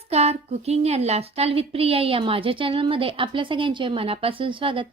नमस्कार. Cooking and lifestyle with Priya या माझ्या चॅनलमध्ये आपल्या सगळ्यांचे मनापासून स्वागत.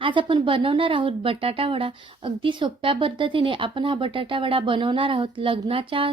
आज आपण बनवणार आहोत बटाटा वडा. अगदी सोप्या पद्धतीने आपण हा बटाटा वडा बनवणार आहोत लग्नाच्या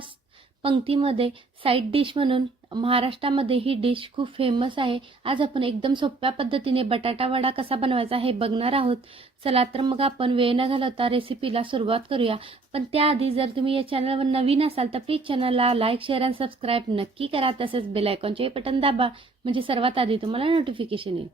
पंक्तीमध्ये साईड डिश म्हणून. महाराष्ट्रामध्ये ही डिश खूप फेमस आहे. आज आपण एकदम सोप्या पद्धतीने बटाटा वडा कसा बनवायचा हे बघणार आहोत. चला तर मग आपण वेळ न घालवता रेसिपीला सुरुवात करूया. पण त्याआधी जर तुम्ही या चॅनलवर नवीन असाल तर प्लीज चॅनलला लाईक शेअर आणि सबस्क्राईब नक्की करा. तसेच बेल बटन दाबा. म्हणजे सर्वात आधी तुम्हाला नोटिफिकेशन येईल.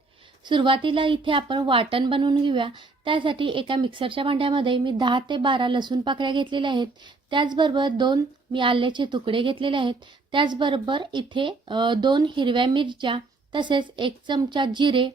सुरुवातीला इथे आपण वाटण बनवून घेऊया. त्यासाठी एका मिक्सरच्या भांड्यामध्ये मी दहा ते बारा लसूण पाकळ्या घेतलेल्या आहेत. त्याचबरोबर दोन मी आल्याचे तुकडे घेतलेले आहेत. त्याचबरोबर इथे दोन हिरव्या मिरच्या तसेच एक चमचा जिरे.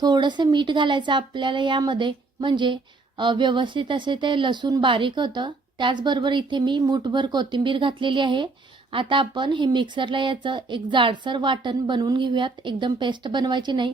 थोडंसं मीठ घालायचं आपल्याला यामध्ये म्हणजे व्यवस्थित असे ते लसूण बारीक होतं. त्याचबरोबर इथे मी मूठभर कोथिंबीर घातलेली आहे. आता आपण हे मिक्सरला याचं एक जाडसर वाटण बनवून घेऊयात. एकदम पेस्ट बनवायची नाही.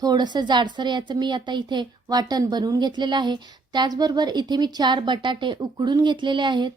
थोडंसं जाडसर याचं मी आता इथे वाटण बनवून घेतलेलं आहे. त्याचबरोबर इथे मी चार बटाटे उकडून घेतलेले आहेत.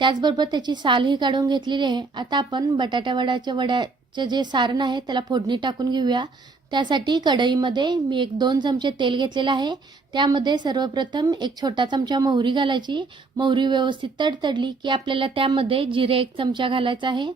त्याचबरोबर त्याची सालही काढून घेतलेली आहे. आता आपण बटाट्यावड्याच्या वड्याचं जे सारण आहे त्याला फोडणी टाकून घेऊया. त्यासाठी कढईमध्ये मी एक दोन चमचे तेल घेतलेलं आहे. त्यामध्ये सर्वप्रथम एक छोटा चमचा मोहरी घालायची. मोहरी व्यवस्थित तडतडली की आपल्याला त्यामध्ये जिरे एक चमचा घालायचा आहे.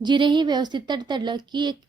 जिरेही व्यवस्थित तडतडलं की एक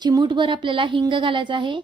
चिमूटभर आपल्याला हिंग घालायचं आहे.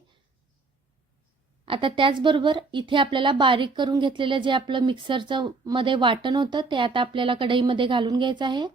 आता त्याचबरोबर इथे आपल्याला बारीक करून घेतलेलं जे आपलं मिक्सरचं मध्ये वाटण होतं ते आता आपल्याला कढईमध्ये घालून घ्यायचं आहे.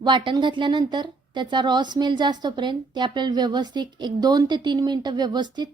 वाटण घातल्यानंतर त्याचा रॉ स्मेल जास्तपर्यंत ते आपल्याला व्यवस्थित एक दोन ते तीन मिनटं व्यवस्थित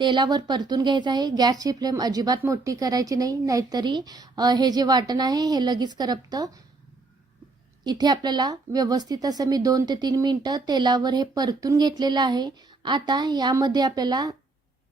तेलावर परतून घ्यायचं आहे. गॅसची फ्लेम अजिबात मोठी करायची नाही. नाहीतरी हे जे वाटण आहे हे लगेच करपतं. इथे आपल्याला व्यवस्थित असं मी दोन ते तीन मिनटं तेलावर हे परतून घेतलेलं आहे. आता यामध्ये आपल्याला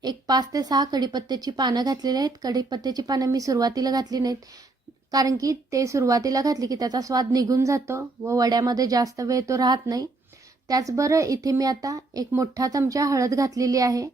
एक पाच ते सहा कढीपत्त्याची पानं घातलेली आहेत. कढीपत्त्याची पानं मी सुरुवातीला घातली नाहीत. कारण की ते सुरुवातीला घातली की त्याचा स्वाद निघून जातो व वड्यामध्ये जास्त वेळ तो राहत नाही. त्याचबरोबर इथे मी आता एक मोठा चमचा हळद घातलेली आहे.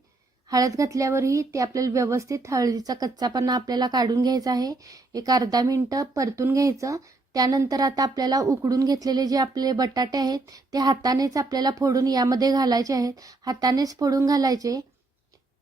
हळद घातल्यावरही ते आपल्याला व्यवस्थित हळदीचा कच्चापणा आपल्याला काढून घ्यायचा आहे. एक अर्धा मिनटं परतून घ्यायचं. त्यानंतर आता आपल्याला उकडून घेतलेले जे आपले बटाटे आहेत ते हातानेच आपल्याला फोडून यामध्ये घालायचे आहेत. हातानेच फोडून घालायचे.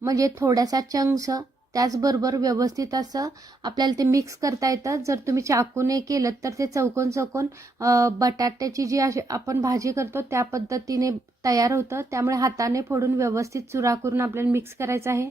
म्हणजे थोडासा चंक्स त्याचबरोबर व्यवस्थित असं आपल्याला ते मिक्स करता येतं. जर तुम्ही चाकूने केलं तर ते चौकोन चौकोन बटाट्याची जी अशी आपण भाजी करतो त्या पद्धतीने तयार होतं. त्यामुळे हाताने फोडून व्यवस्थित चुरा करून आपल्याला मिक्स करायचं आहे.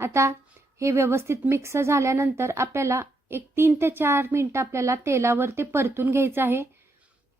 आता हे व्यवस्थित मिक्स झाल्यानंतर आपल्याला एक तीन ते चार मिनटं आपल्याला तेलावर ते परतून घ्यायचं आहे.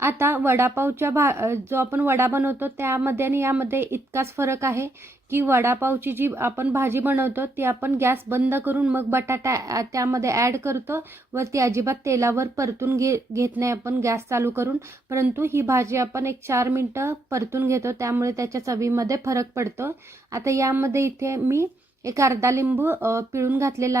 आता वडापावच्या भा जो आपण वडा बनवतो त्यामध्ये आणि यामध्ये इतकाच फरक आहे की वडापावची जी आपण भाजी बनवतो ती आपण गॅस बंद करून मग बटाटा त्यामध्ये ॲड करतो. व ती अजिबात तेलावर परतून घे घेत नाही आपण गॅस चालू करून. परंतु ही भाजी आपण एक चार मिनटं परतून घेतो त्यामुळे त्याच्या चवीमध्ये फरक पडतो. आता यामध्ये इथे मी एक अर्धा लिंबू पिळून घातलेला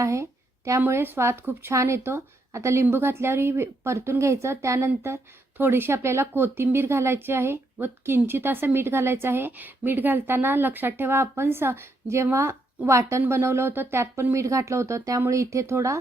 आहे. त्यामुळे स्वाद खूप छान येतो. आता लिंबू घातल्यावरही परतून घ्यायचं. त्यानंतर थोडीशी आपल्याला कोथिंबीर घालायची आहे व किंचित असं मीठ घालायचं आहे. मीठ घालताना लक्षात ठेवा आपण स जेव्हा वाटण बनवलं होतं त्यात पण मीठ घातलं होतं. त्यामुळे इथे थोडा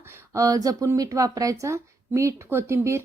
जपून मीठ वापरायचं. मीठ कोथिंबीर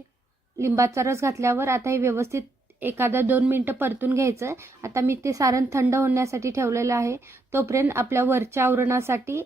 लिंबाचा रस घातल्यावर आता हे व्यवस्थित एखादा दोन मिनटं परतून घ्यायचं. आता मी ते सारण थंड होण्यासाठी ठेवलेलं आहे. तोपर्यंत आपल्या वरच्या आवरणासाठी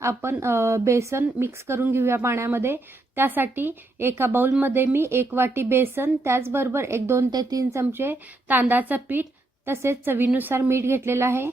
आपण बेसन मिक्स करून घेऊया पाण्यामध्ये. त्यासाठी एका बाउलमध्ये मी एक वाटी बेसन त्याचबरोबर एक दोन ते तीन चमचे तांदळाचं पीठ तसेच चवीनुसार मीठ घेतलेलं आहे.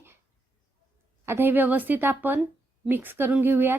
आता हे व्यवस्थित आपण मिक्स करून घेऊयात.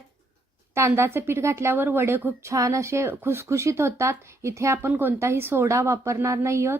तांदळाचं पीठ घातल्यावर वडे खूप छान असे खुसखुशीत होतात. इथे आपण कोणताही सोडा वापरणार नाही आहोत.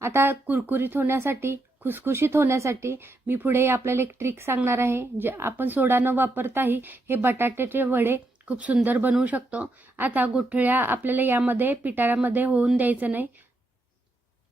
आता कुरकुरीत होण्यासाठी खुसखुशीत होण्यासाठी मी पुढे आपल्याला एक ट्रिक सांगणार आहे जे आपण सोडा न वापरताही हे बटाट्याचे वडे खूप सुंदर बनवू शकतो. आता गुठळ्या आपल्याला यामध्ये पिटाऱ्यामध्ये होऊन द्यायचं नाही.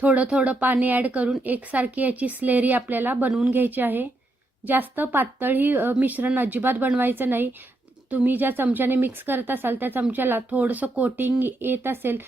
थोडं थोडं पाणी ॲड करून एकसारखी याची स्लेरी आपल्याला बनवून घ्यायची आहे. जास्त पातळी मिश्रण अजिबात बनवायचं नाही. तुम्ही ज्या चमच्याने मिक्स करत असाल त्या चमच्याला थोडंसं कोटिंग येत असेल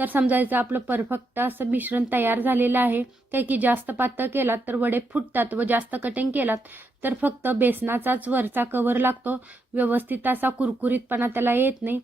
तर समजायचं आपलं परफेक्ट असं मिश्रण तयार झालेलं आहे. काही की जास्त पातळ केलात तर वडे फुटतात व जास्त कटिंग केलात तर फक्त बेसनाचाच वरचा कवर लागतो. व्यवस्थित असा कुरकुरीतपणा त्याला येत नाही.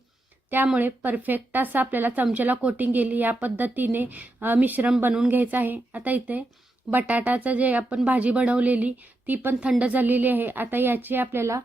त्यामुळे परफेक्ट असं आपल्याला चमच्याला कोटिंग गेली या पद्धतीने मिश्रण बनवून घ्यायचं आहे. आता इथे बटाटाचं जे आपण भाजी बनवलेली ती पण थंड झालेली आहे. आता याचे आपल्याला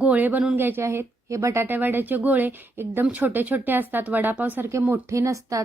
गोळे बनवून घ्यायचे आहेत. हे बटाट्यावड्याचे गोळे एकदम छोटे छोटे असतात वडापावसारखे मोठे नसतात.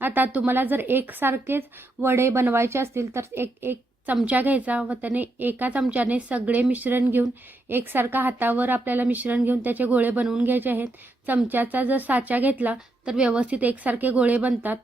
आता तुम्हाला जर एकसारखेच वडे बनवायचे असतील तर एक एक चमचा घ्यायचा व त्याने एका चमच्याने सगळे मिश्रण घेऊन एकसारखा हातावर आपल्याला मिश्रण घेऊन त्याचे गोळे बनवून घ्यायचे आहेत. चमच्याचा जर साचा घेतला तर व्यवस्थित एकसारखे गोळे बनतात.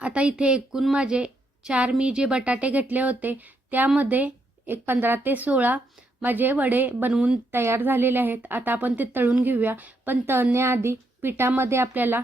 आता इथे एकूण माझे चार मी जे बटाटे घेतले होते त्यामध्ये एक पंधरा ते सोळा माझे वडे बनवून तयार झालेले आहेत. आता आपण ते तळून घेऊया. पण तळण्याआधी पिठामध्ये आपल्याला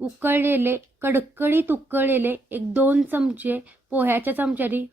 उकळलेले कडकडीत उकळलेले एक दोन चमचे पोह्याच्या चमच्यानी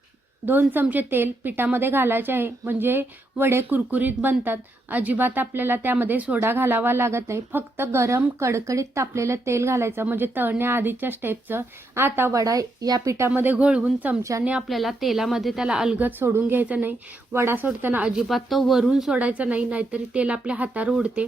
दोन चमचे तेल पिठामध्ये घालायचे आहे. म्हणजे वडे कुरकुरीत बनतात. अजिबात आपल्याला त्यामध्ये सोडा घालावा लागत नाही. फक्त गरम कडकडीत तापलेलं तेल घालायचं. म्हणजे तळण्याआधीच्या स्टेपचं. आता वडा या पिठामध्ये घोळवून चमच्याने आपल्याला तेलामध्ये त्याला अलगद सोडून घ्यायचं नाही. वडा सोडताना अजिबात तो वरून सोडायचा नाही. नाहीतरी तेल आपल्या हातावर उडते.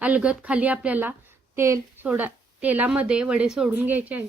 अलगद खाली आपल्याला तेल सोडा तेलामध्ये वडे सोडून घ्यायचे आहे.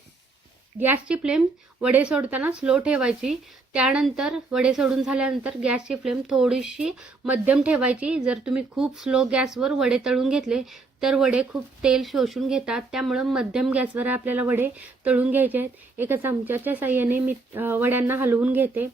गॅसची फ्लेम वडे सोडताना स्लो ठेवायची. त्यानंतर वडे सोडून झाल्यानंतर गॅसची फ्लेम थोडीशी मध्यम ठेवायची. जर तुम्ही खूप स्लो गॅसवर वडे तळून घेतले तर वडे खूप तेल शोषून घेतात. त्यामुळं मध्यम गॅसवर आपल्याला वडे तळून घ्यायचे आहेत. एका चमच्याच्या साह्याने मी वड्यांना हलवून घेते.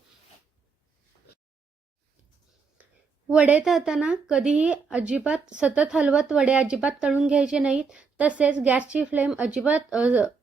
वडे तळताना कधीही अजिबात सतत हलवत वडे अजिबात तळून घ्यायचे नाहीत. तसेच गॅसची फ्लेम अजिबात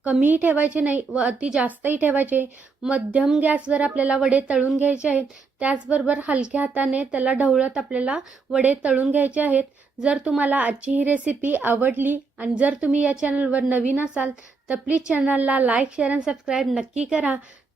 कमीही ठेवायची नाही व अति जास्तही ठेवायचे. मध्यम गॅसवर आपल्याला वडे तळून घ्यायचे आहेत. त्याचबरोबर हलक्या हाताने त्याला ढवळत आपल्याला वडे तळून घ्यायचे आहेत. जर तुम्हाला आजची ही रेसिपी आवडली आणि जर तुम्ही या चॅनलवर नवीन असाल तर प्लीज चॅनलला लाईक शेअर आणि सबस्क्राईब नक्की करा.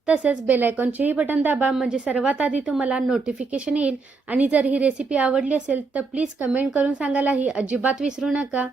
तसेच बेलायकॉनचेही बटन दाबा म्हणजे सर्वात आधी तुम्हाला नोटिफिकेशन येईल. आणि जर ही रेसिपी आवडली असेल तर प्लीज कमेंट करून सांगायलाही अजिबात विसरू नका.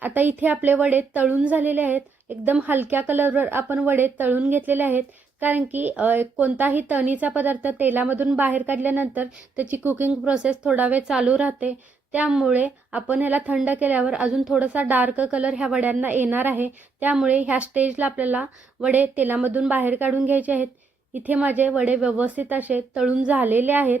आता इथे आपले वडे तळून झालेले आहेत. एकदम हलक्या कलरवर आपण वडे तळून घेतलेले आहेत. कारण की कोणताही तणीचा पदार्थ तेलामधून बाहेर काढल्यानंतर त्याची कुकिंग प्रोसेस थोडा वेळ चालू राहते. त्यामुळे आपण ह्याला थंड केल्यावर अजून थोडासा डार्क कलर ह्या वड्यांना येणार आहे. त्यामुळे ह्या स्टेजला आपल्याला वडे तेलामधून बाहेर काढून घ्यायचे आहेत. इथे माझे वडे व्यवस्थित असे तळून झालेले आहेत.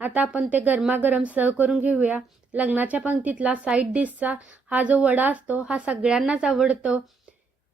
आता आपण ते गरमागरम सर्व करून घेऊया. लग्नाच्या पंक्तीतला साईड डिशचा हा जो वडा असतो हा सगळ्यांनाच आवडतो.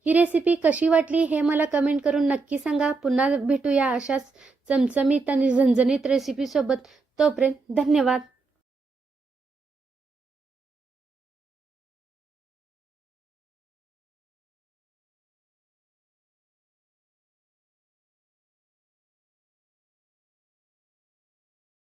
ही रेसिपी कशी वाटली हे मला कमेंट करून नक्की सांगा. पुन्हा भेटूया अशाच चमचमीत आणि झणझणीत रेसिपीसोबत तोपर्यंत धन्यवाद.